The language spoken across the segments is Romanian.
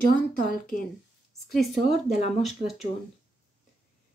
John Tolkien Scrisori de la Moș Crăciun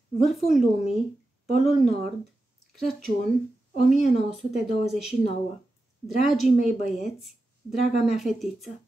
Vârful lumii, Polul Nord, Crăciun, 1929 Dragii mei băieți, draga mea fetiță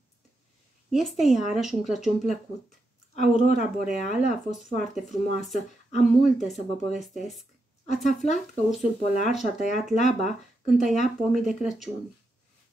Este iarăși un Crăciun plăcut. Aurora boreală a fost foarte frumoasă, am multe să vă povestesc. Ați aflat că ursul polar și-a tăiat laba când tăia pomii de Crăciun.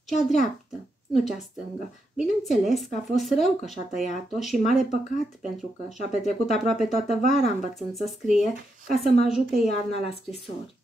Cea dreaptă, nu cea stângă. Bineînțeles că a fost rău că și-a tăiat-o și mare păcat pentru că și-a petrecut aproape toată vara învățând să scrie ca să mă ajute iarna la scrisori.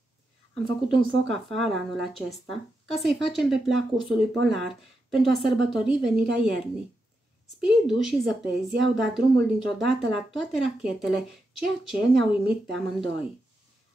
Am făcut un foc afară anul acesta ca să-i facem pe plac cursului polar pentru a sărbători venirea iernii. Spiridu și zăpezii au dat drumul dintr-o dată la toate rachetele, ceea ce ne-a uimit pe amândoi.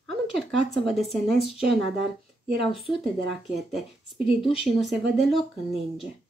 Am încercat să vă desenez scena, dar erau sute de rachete, spiridușii nu se văd deloc în ninge.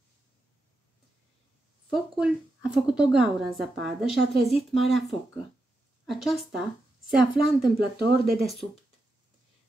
Focul a făcut o gaură în zăpadă și a trezit marea focă. Aceasta se afla întâmplător de desubt.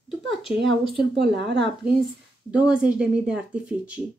După aceea, ursul polar a aprins 20.000 de artificii.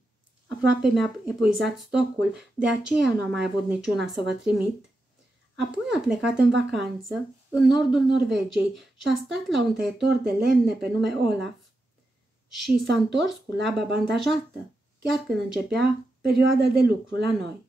Aproape mi-a epuizat stocul, de aceea nu am mai avut niciuna să vă trimit. Apoi a plecat în vacanță, în nordul Norvegiei, și a stat la un tăietor de lemne pe nume Olaf. Și s-a întors cu laba bandajată, chiar când începea perioada de lucru la noi.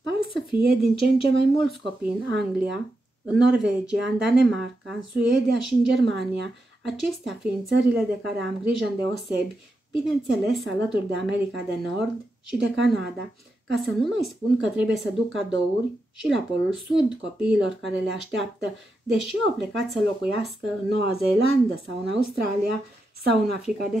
Par să fie din ce în ce mai mulți copii în Anglia, în Norvegia, în Danemarca, în Suedia și în Germania, acestea fiind țările de care am grijă în deosebi, bineînțeles alături de America de Nord și de Canada, ca să nu mai spun că trebuie să duc cadouri și la Polul Sud copiilor care le așteaptă, deși au plecat să locuiască în Noua Zeelandă sau în Australia sau în Africa de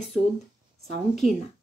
Sud sau în China.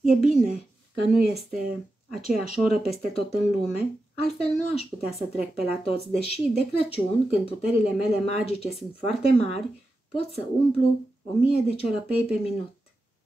E bine că nu este aceeași oră peste tot în lume, altfel nu aș putea să trec pe la toți, deși de Crăciun, când puterile mele magice sunt foarte mari, pot să umplu o mie de ciorăpei pe minut.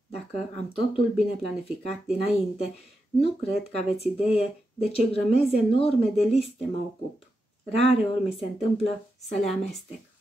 Dacă am totul bine planificat dinainte, nu cred că aveți idee de ce grămeze enorme de liste mă ocup. Rare ori mi se întâmplă să le amestec.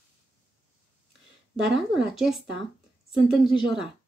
Dar anul acesta sunt îngrijorat.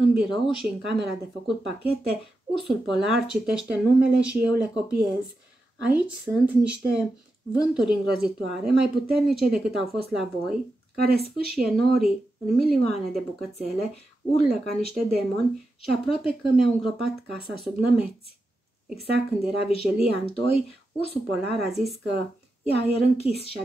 În birou și în camera de făcut pachete, ursul polar citește numele și eu le copiez. Aici sunt niște vânturi îngrozitoare, mai puternice decât au fost la voi, care sfâșie norii în milioane de bucățele, urlă ca niște demoni și aproape că mi-au îngropat casa sub nămeți. Exact când era vigilia în toi, ursul polar a zis că e aer închis și a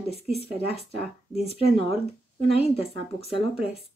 deschis fereastra dinspre nord, înainte să apuc să-l opresc.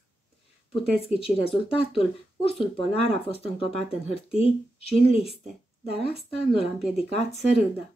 Puteți ghici rezultatul, ursul polar a fost îngropat în hârtii și în liste, dar asta nu l-a împiedicat să râdă.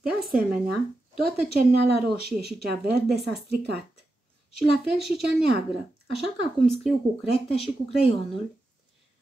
De asemenea, toată cerneala roșie și cea verde s-a stricat și la fel și cea neagră, așa că acum scriu cu crete și cu creionul.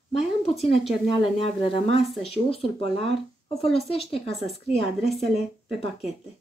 Mai am puțină cerneală neagră rămasă și ursul polar o folosește ca să scrie adresele pe pachete.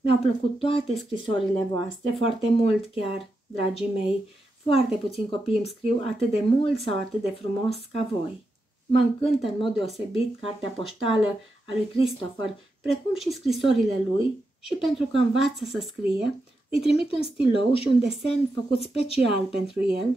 Mi-au plăcut toate scrisorile voastre, foarte mult chiar, dragii mei. Foarte puțin copii îmi scriu atât de mult sau atât de frumos ca voi. Mă încântă în mod deosebit cartea poștală a lui Christopher, precum și scrisorile lui, și pentru că învață să scrie, îi trimit un stilou și un desen făcut special pentru el,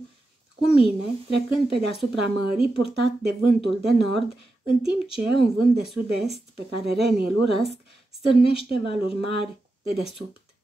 cu mine, trecând pe deasupra mării, purtat de vântul de nord, în timp ce un vânt de sud-est, pe care renii îl urăsc, stârnește valuri mari de desubt.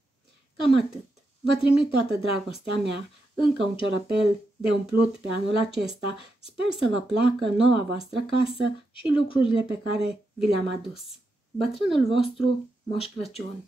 Cam atât. Vă trimit toată dragostea mea, încă un ciorăpel de umplut pe anul acesta. Sper să vă placă noua voastră casă și lucrurile pe care vi le-am adus. Bătrânul vostru, Moș Crăciun.